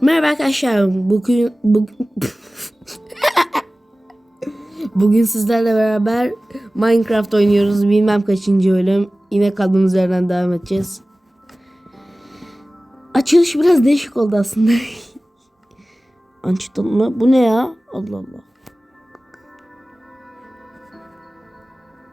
Merhaba arkadaşlar. Bugün bugün Bugün sizlerle beraber Minecraft oynuyoruz. Bilmem kaçıncı bölüm. Yine kaldığımız yerden devam edeceğiz. Açılış biraz değişik oldu aslında. Açtın mı? Bu ne ya? Allah Allah.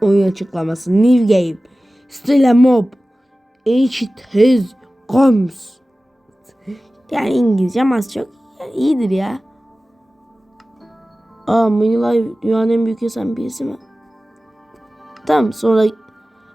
Oyun açıklaması. New game. Still a mob. It has comes. Yani İngilizce az çok iyidir ya. Aa Minilive dünyanın en büyük SMP'si mi? Tamam sonra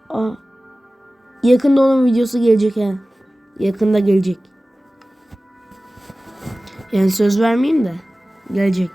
aa, yakında onun videosu gelecek ha. Yakında gelecek. Yani söz vermeyeyim de gelecek.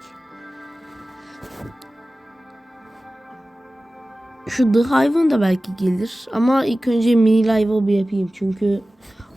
Şu The Hive'ın da belki gelir ama ilk önce mini live'ı bir yapayım çünkü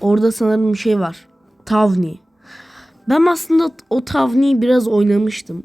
orada sanırım bir şey var. Tavni. Ben aslında o Tavni'yi biraz oynamıştım.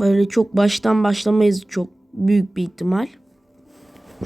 Böyle çok baştan başlamayız çok büyük bir ihtimal.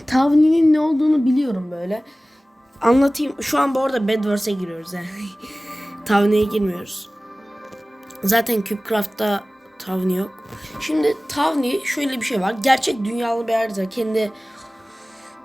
Tavni'nin ne olduğunu biliyorum böyle. Anlatayım. Şu an bu arada Bedwars'e giriyoruz yani. Tavni'ye girmiyoruz. Zaten CubeCraft'ta Tavni yok. Şimdi Tavni şöyle bir şey var. Gerçek dünyalı bir harita. Kendi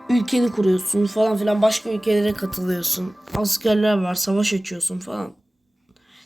ülkeni kuruyorsun falan filan. Başka ülkelere katılıyorsun. Askerler var. Savaş açıyorsun falan.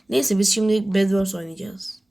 Neyse biz şimdi Bedwars oynayacağız.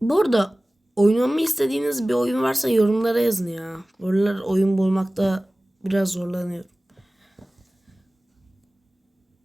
Bu arada oynamamı istediğiniz bir oyun varsa yorumlara yazın ya. Buralar oyun bulmakta biraz zorlanıyorum.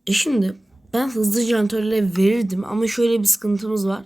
E şimdi ben hızlıca antrenörle verirdim ama şöyle bir sıkıntımız var.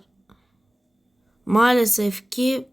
Maalesef ki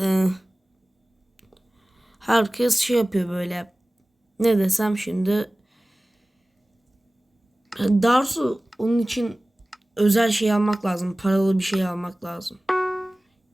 e, herkes şey yapıyor böyle ne desem şimdi Darsu onun için özel şey almak lazım. Paralı bir şey almak lazım.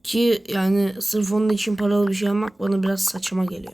Ki yani sırf onun için paralı bir şey almak bana biraz saçma geliyor.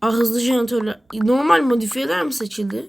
Ah hızlı jeneratörler. Normal modifiyeler mi seçildi?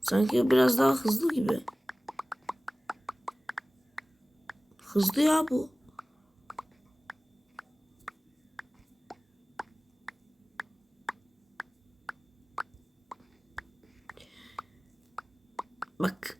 Sanki biraz daha hızlı gibi. Hızlı ya bu. Bak.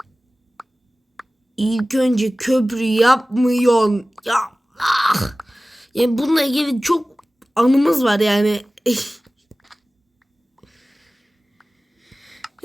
İlk önce köprü yapmıyorsun. Ya ah. Yani bununla ilgili çok anımız var yani.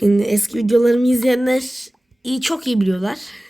yani eski videolarımı izleyenler iyi çok iyi biliyorlar.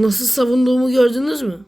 Nasıl savunduğumu gördünüz mü?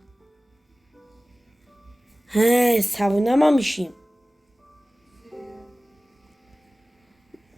He savunamamışım.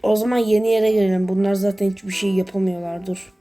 O zaman yeni yere girelim. Bunlar zaten hiçbir şey yapamıyorlar. Dur.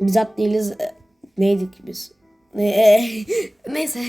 Biz at değiliz. E, Neydik biz? Ne, e, neyse.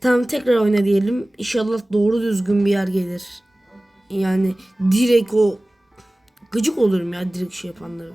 Tamam tekrar oyna diyelim. İnşallah doğru düzgün bir yer gelir. Yani direkt o gıcık olurum ya direkt şey yapanları.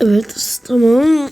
Evet tamam.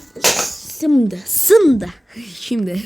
Şimdi şimdi şimdi.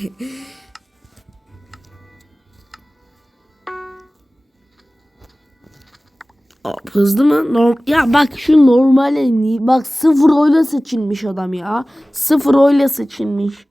Hızlı mı? Norm ya bak şu normal en iyi. Bak sıfır oyla seçilmiş adam ya. Sıfır oyla seçilmiş.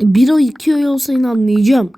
Bir o iki oy olsa yine anlayacağım.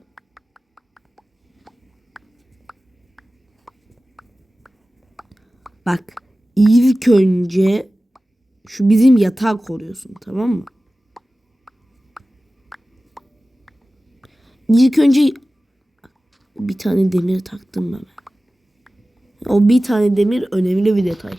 Bak ilk önce şu bizim yatağı koruyorsun tamam mı? İlk önce bir tane demir taktım ben. O bir tane demir önemli bir detay.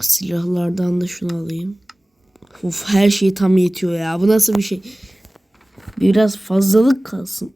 Silahlardan da şunu alayım. Of her şey tam yetiyor ya. Bu nasıl bir şey? Biraz fazlalık kalsın.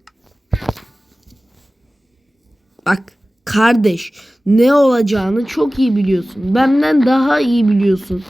Bak kardeş ne olacağını çok iyi biliyorsun. Benden daha iyi biliyorsun.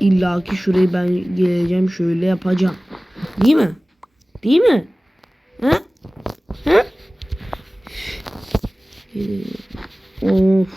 İlla ki şurayı ben geleceğim şöyle yapacağım. Değil mi? Değil mi? Ha? Ha? Ee, of.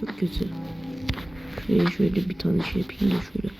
çok kötü. Şuraya şöyle bir tane şey yapayım da şöyle.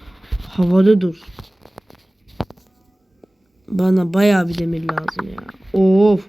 Havada dur. Bana bayağı bir demir lazım ya. Of.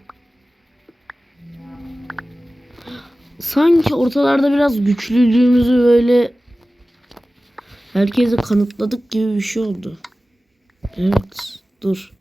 Sanki ortalarda biraz güçlülüğümüzü böyle herkese kanıtladık gibi bir şey oldu. Evet. Dur.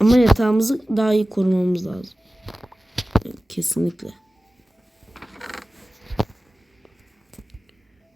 Ama yatağımızı daha iyi korumamız lazım. Kesinlikle.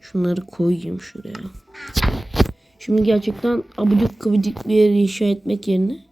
Şunları koyayım şuraya. Şimdi gerçekten abucuk kıvıcık bir yer inşa etmek yerine.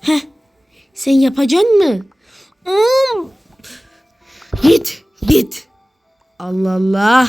Heh. Sen yapacaksın mı? Hmm. Git. Git. Allah Allah.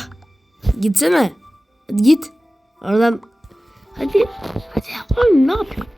Gitsene. Hadi git. Oradan. Hadi. Hadi yapalım. Ne yapıyorsun?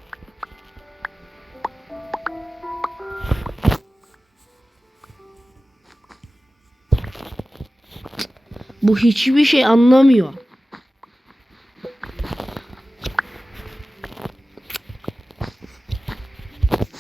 Bu hiçbir şey anlamıyor.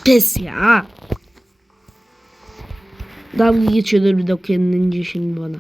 Pes ya. Dalga geçiyordur bir de kendince şimdi bana.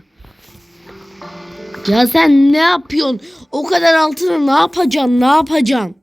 Ya sen ne yapıyorsun? O kadar altına ne yapacaksın? Ne yapacaksın?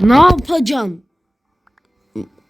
Ne yapacaksın?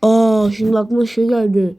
Aa şimdi aklıma şey geldi.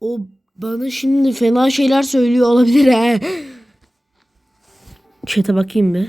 O bana şimdi fena şeyler söylüyor olabilir he. Chat'e bakayım bir.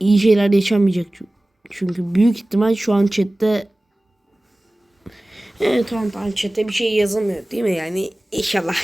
İyi şeyler yaşanmayacak çü- çünkü büyük ihtimal şu an chatte Evet tamam tamam chatte bir şey yazamıyor değil mi yani inşallah.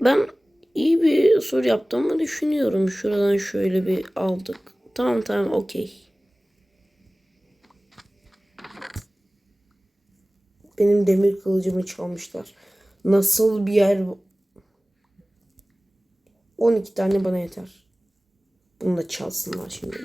ben iyi bir soru yaptığımı düşünüyorum. Şuradan şöyle bir aldık. Tamam tamam okey. Benim demir kılıcımı çalmışlar. Nasıl bir yer bu? 12 tane bana yeter. Bunu da çalsınlar şimdi.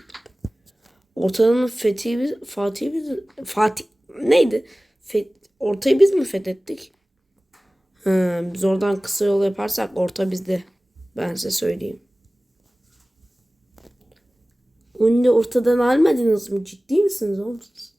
Ortanın fethi biz, Fatih biz, Fatih neydi? Fet, ortayı biz mi fethettik? Ha, biz oradan kısa yol yaparsak orta bizde. Ben size söyleyeyim. Onu da ortadan almadınız mı? Ciddi misiniz oğlum siz?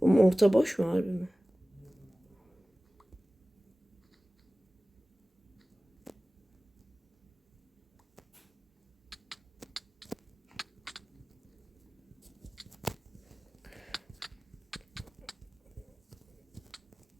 Oğlum orta boş mu harbi mi?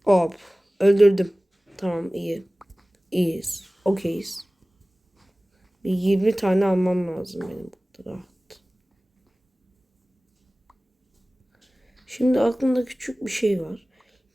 Hop. Öldürdüm. Tamam iyi. İyiyiz. Okeyiz. Bir 20 tane almam lazım benim burada rahat. Şimdi aklımda küçük bir şey var.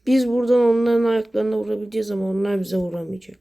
Biz buradan onların ayaklarına vurabileceğiz ama onlar bize vuramayacak.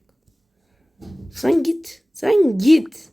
Sen git. Sen git.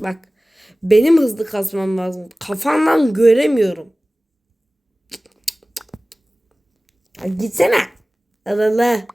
Bak. Benim hızlı kasmam lazım. Kafandan göremiyorum. Ya gitsene. Allah.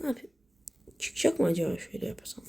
Ne yapayım? Çıkacak mı acaba şöyle yapsam?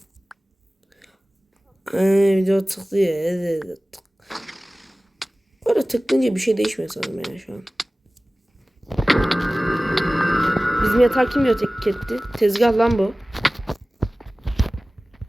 Ee, video tıklıyor. Evet, evet. Böyle tıklayınca bir şey değişmiyor sanırım yani şu an. Bizim yatağı kim yatak etti? Tezgah lan bu.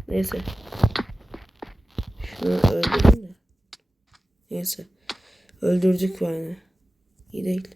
Neyse. Şunu öldürdüm de. Neyse. Öldürdük yani. İyi değil.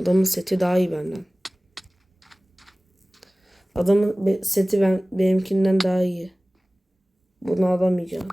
Adamın seti daha iyi benden. Adamın seti ben benimkinden daha iyi. Bunu alamayacağım.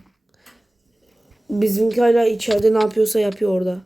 Bizimki hala içeride ne yapıyorsa yapıyor orada.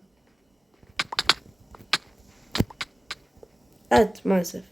Evet maalesef.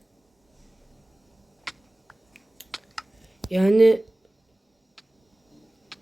Yani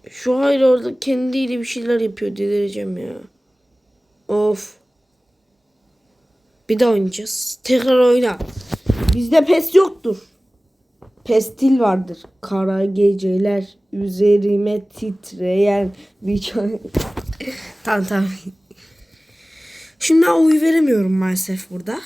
şu hayır orada kendiyle bir şeyler yapıyor delireceğim ya. Of. Bir daha oynayacağız. Tekrar oyna. Bizde pes yoktur. Pestil vardır. Kara geceler üzerime titreyen bir tamam tamam. Şimdi ben oy veremiyorum maalesef burada.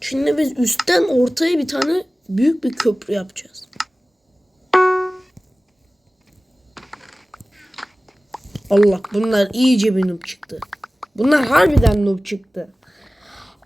Şimdi biz üstten ortaya bir tane büyük bir köprü yapacağız. Allah bunlar iyice bir noob çıktı. Bunlar harbiden noob çıktı.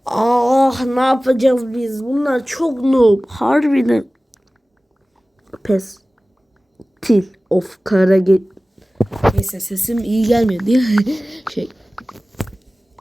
Ah ne yapacağız biz? Bunlar çok noob. Harbiden. Pes. Til. Of kara ge... Neyse sesim iyi gelmiyor değil mi? şey.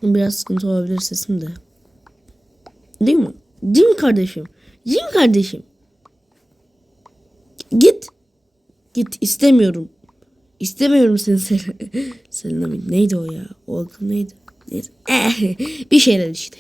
Biraz sıkıntı olabilir sesim de. Değil mi? Değil mi kardeşim? Değil mi kardeşim? Git. Git istemiyorum. İstemiyorum seni seni. Senin neydi o ya? O akım neydi? Neyse. Eh, bir şeyler işte.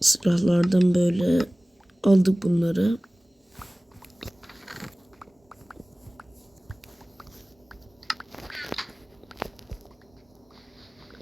Silahlardan böyle aldık bunları.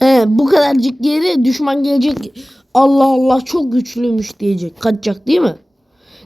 Ee, bu kadarcık yere düşman gelecek. Allah Allah çok güçlüymüş diyecek. Kaçacak değil mi?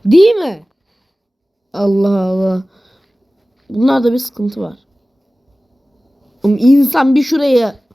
Değil mi? Allah Allah. Bunlarda bir sıkıntı var. İnsan bir şuraya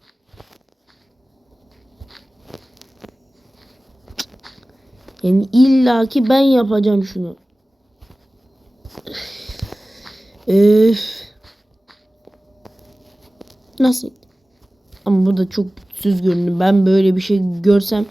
Yani illaki ben yapacağım şunu. Öf. Nasıl? Ama bu da çok güçsüz. Ben böyle bir şey görsem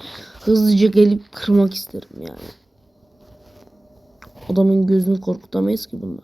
hızlıca gelip kırmak isterim yani. Adamın gözünü korkutamayız ki bunda.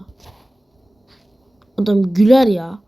Adam güler ya.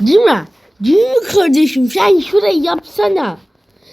Değil mi? Değil mi kardeşim? Sen şurayı yapsana.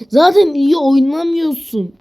Zaten iyi oynamıyorsun.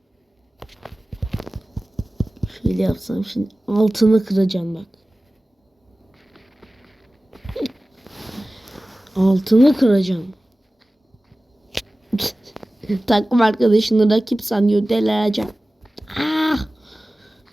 Şöyle yapsam şimdi altını kıracağım bak. Altını kıracağım. Takım arkadaşını rakip sanıyor delireceğim. Ah!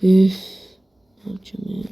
Üf. Ne yapacağım ya?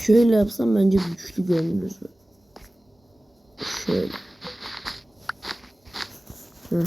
Şöyle yapsam bence güçlü görünürüz. Şöyle. Hı.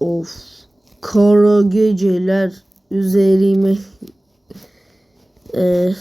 Of. Kara geceler üzerime ee,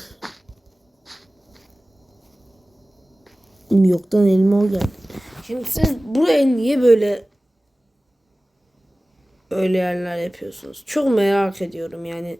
yoktan elma o geldi. Şimdi siz buraya niye böyle öyle yerler yapıyorsunuz? Çok merak ediyorum yani.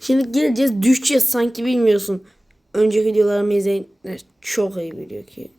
Şimdi geleceğiz düşeceğiz sanki bilmiyorsun. Önceki videolarımı izleyenler çok iyi biliyor ki.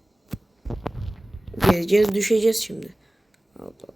Geleceğiz düşeceğiz şimdi. Allah.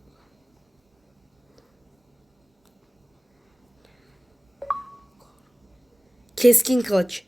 Keskin kılıç.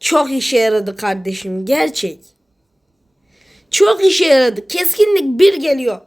Çok işe yaradı kardeşim. Gerçek. Çok işe yaradı. Keskinlik bir geliyor.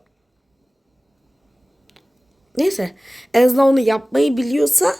Neyse. Ezla onu yapmayı biliyorsa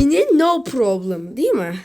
yine no problem. Değil mi?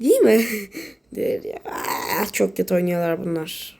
Değil mi? Değil ya. Ah, Çok kötü oynuyorlar bunlar.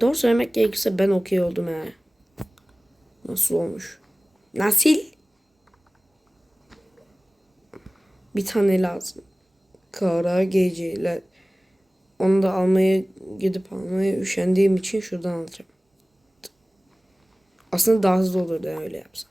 Doğru söylemek gerekirse ben okey oldum ha. Nasıl olmuş? Nasıl? Bir tane lazım. Kara geceler. Onu da almaya gidip almaya üşendiğim için şuradan alacağım. Aslında daha hızlı olurdu öyle yapsam.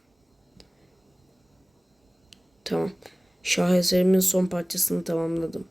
Tamam. Şaheserimin son parçasını tamamladım.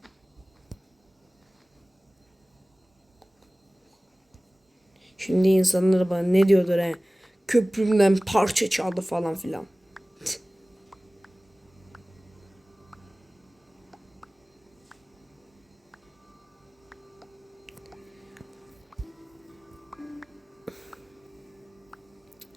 Şimdi insanlar bana ne diyorlar he? Köprümden parça çaldı falan filan.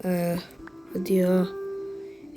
Ee, hadi ya.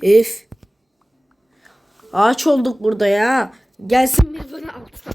If. Ağaç olduk burada ya. Gelsin bir bana atsın.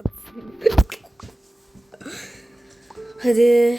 hadi.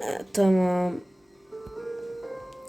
Ee, tamam.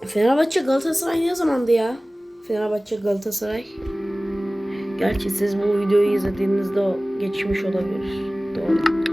Fenerbahçe Galatasaray ne zamandı ya? Fenerbahçe Galatasaray. Gerçi siz bu videoyu izlediğinizde o geçmiş olabilir. Doğru.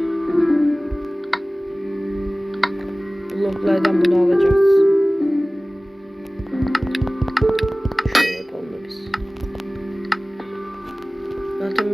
Bloklardan bunu alacağız.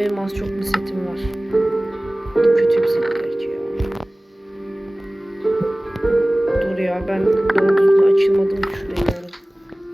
Benim az çok bir setim var. Bu kötü bir set gerçi ya. Dur ya ben doğru düzgün açılmadım şuraya.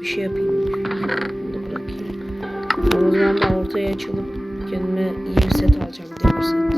Bir şey yapayım. Bunu da bırakayım. Ama o zaman ben ortaya açılıp kendime iyi bir set alacağım. Demir set.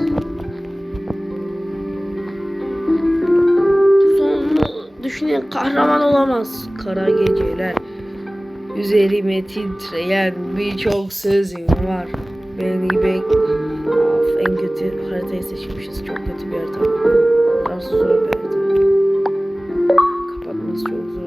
Sonunu düşünen kahraman olamaz. Kara geceler. Üzerime titreyen birçok sözüm var. Beni bekleyin. Of en kötü haritayı seçmişiz. Çok kötü bir harita. Nasıl zor bir harita. Kapatması çok zor.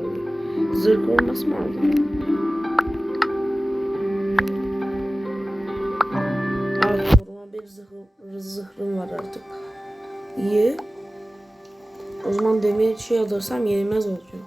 Zırh koruması mı aldım? Aa, koruma bir zırh, zırhım var artık. İyi. O zaman demir şey alırsam yenilmez olacağım.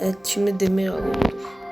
Evet şimdi demir alıyordur.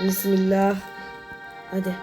Bismillah. Hadi.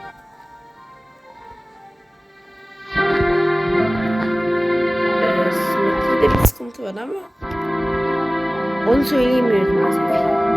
Ee, simetride bir sıkıntı var ama onu söyleyemiyorum maalesef.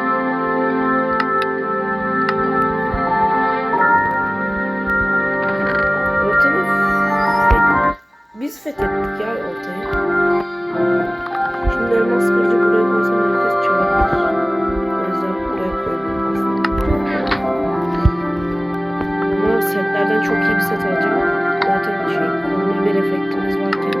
Setlerden çok iyi bir set alacağım. Zaten şey koruma bir efektimiz varken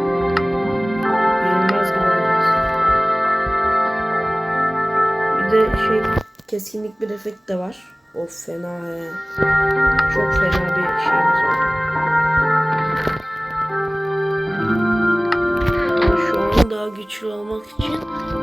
yenilmez gibi olacağız. Bir de şey keskinlik bir efekt de var. Of fena he. Çok fena bir şeyimiz oldu. Ama şu an daha güçlü olmak için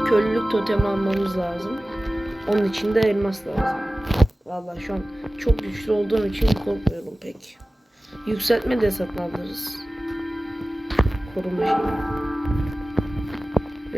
köylülük totemi almamız lazım. Onun için de elmas lazım. Vallahi şu an çok güçlü olduğum için korkmuyorum pek. Yükseltme de satın. Koruma şeyi.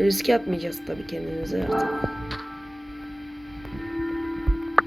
Riske atmayacağız tabii kendimize artık.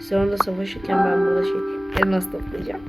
Sen orada savaşırken ben burada şey elmas toplayacağım.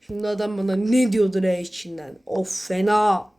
Şimdi adam bana ne diyordur ya içinden. Of fena.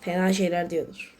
Fena şeyler diyordur.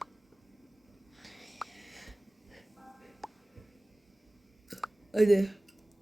Hadi.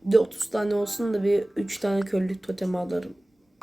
De 30 tane olsun da bir 3 tane köylük totemi alırım.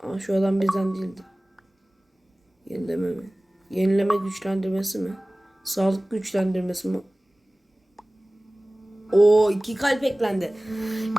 Ama şu adam bizden değildi. Yenileme mi? Yenileme güçlendirmesi mi? Sağlık güçlendirmesi mi? O iki kalp eklendi.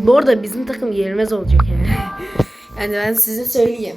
Bu arada bizim takım yenilmez olacak yani. yani ben size söyleyeyim.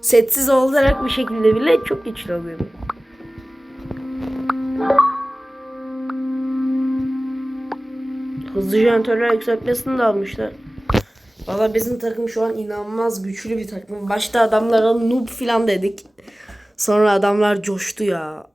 Setsiz olarak bir şekilde bile çok güçlü oluyorum. Hızlı jantörler yükseltmesini de almışlar. Valla bizim takım şu an inanılmaz güçlü bir takım. Başta adamlara noob falan dedik. Sonra adamlar coştu ya.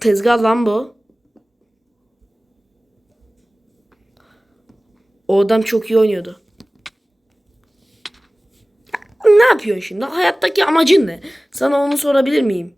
Tezgah lan bu. O adam çok iyi oynuyordu. Ne yapıyorsun şimdi? Hayattaki amacın ne? Sana onu sorabilir miyim?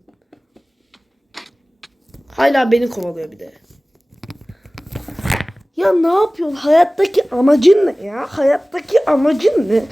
Hala beni kovalıyor bir de. Ya ne yapıyorsun? Hayattaki amacın ne ya? Hayattaki amacın ne?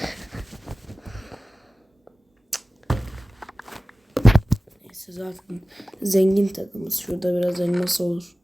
Neyse zaten zengin takımız. Şurada biraz elmas olur.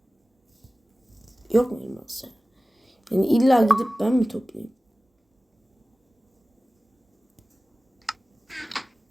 Yok mu elmas ya? Yani illa gidip ben mi toplayayım?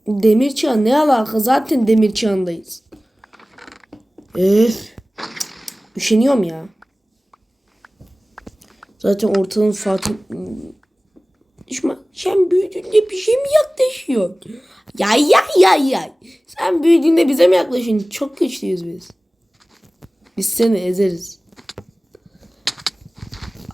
Demir çağı ne alaka? Zaten demir çağındayız. Öf. Üşeniyorum ya. Zaten ortalığın Fatih... Sen büyüdüğünde bir şey mi yaklaşıyor? Ya ya ya ya. Sen büyüdüğünde bize mi yaklaşıyorsun? Çok güçlüyüz biz. Biz seni ezeriz.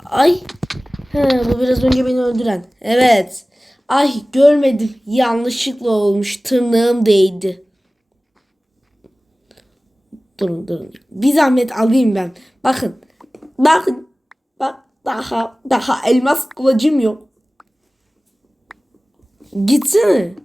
Ay. He, bu biraz önce beni öldüren. Evet. Ay görmedim. Yanlışlıkla olmuş. Tırnağım değdi. Durun durun. Bir zahmet alayım ben. Bakın. Bakın. Bak daha daha elmas kılıcım yok. Gitsene.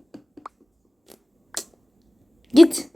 Git.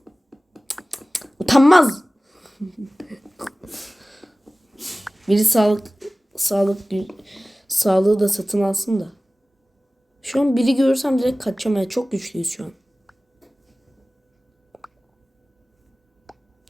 Utanmaz. Biri sağlık sağlık sağlığı da satın alsın da. Şu an biri görürsem direkt kaçacağım. Yani çok güçlüyüz şu an.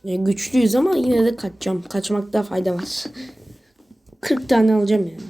Yani güçlüyüz ama yine de kaçacağım. Kaçmakta fayda var. 40 tane alacağım yani.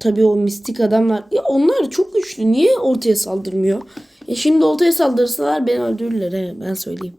Tabii o mistik adamlar. Ya onlar çok güçlü. Niye ortaya saldırmıyor? Ya şimdi ortaya saldırsalar beni öldürürler. He, ben söyleyeyim.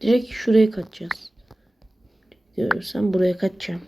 Direkt şuraya kaçacağız. Diyorsam buraya kaçacağım.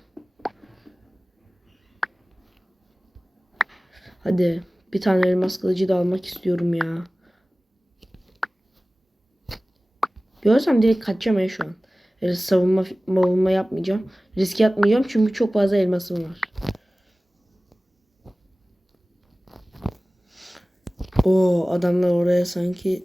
Hadi bir tane elmas kılıcı da almak istiyorum ya. Görsem direkt kaçacağım ya şu an. Öyle savunma, savunma yapmayacağım. Riske atmayacağım çünkü çok fazla elmasım var. O adamlar oraya sanki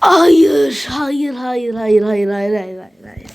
Hayır, hayır, hayır, hayır, hayır, hayır, hayır, hayır, hayır.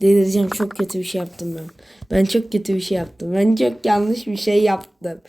Delireceğim. Çok kötü bir şey yaptım ben. Ben çok kötü bir şey yaptım. Ben çok yanlış bir şey yaptım.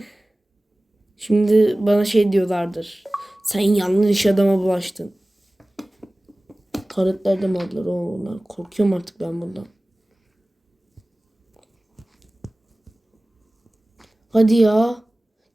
Şimdi bana şey diyorlardır. Sen yanlış adama bulaştın. Taretler de mi aldılar? Onlar. Korkuyorum artık ben bundan. Hadi ya.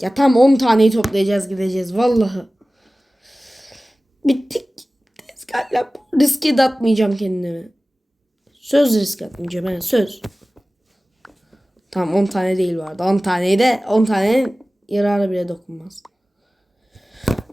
Ya tam 10 taneyi toplayacağız gideceğiz. Vallahi. Bittik. Riske de atmayacağım kendimi. Söz risk atmayacağım. Ben söz. Tamam 10 tane değil vardı. 10 taneyi de 10 tane yarara bile dokunmaz.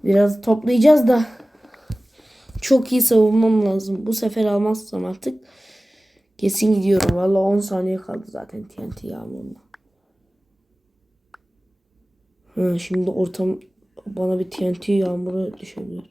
Biraz toplayacağız da çok iyi savunmam lazım. Bu sefer almazsam artık kesin gidiyorum. Valla 10 saniye kaldı zaten TNT yağmuruna. Şimdi ortam bana bir TNT yağmuru düşebilir.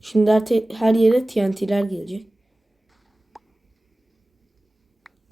Şimdi her, her yere TNT'ler gelecek.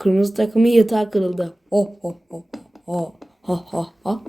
Kırmızı takımın yatağı kırıldı. Oh oh oh oh ha ha ha.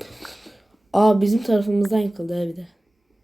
Aa bizim tarafımızdan yıkıldı bir de.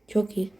Çok iyi.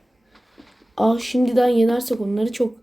Aa şimdiden yenersek onları çok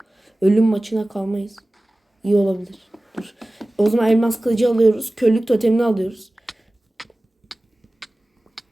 ölüm maçına kalmayız. İyi olabilir. Dur. O zaman elmas kılıcı alıyoruz. Körlük totemini alıyoruz.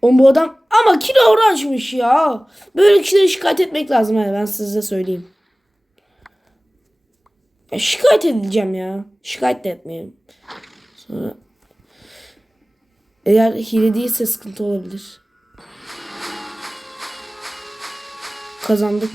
Oğlum bu adam ama kilo uğraşmış ya. Böyle kişilere şikayet etmek lazım. Yani ben size söyleyeyim. Ya şikayet edeceğim ya. Şikayet de etmeyelim. Sonra eğer hile değilse sıkıntı olabilir. Kazandık.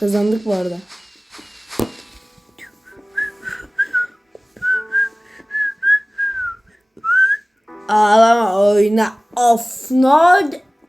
Kazandık bu arada. Ağlama oyna. Of no.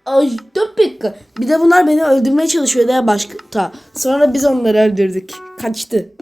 Ay topik. Bir de bunlar beni öldürmeye çalışıyor ya başka. Sonra biz onları öldürdük. Kaçtı.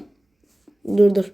Dur dur.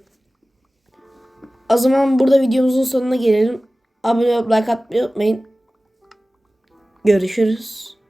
O zaman burada videomuzun sonuna gelelim. Abone olup like atmayı unutmayın. Görüşürüz.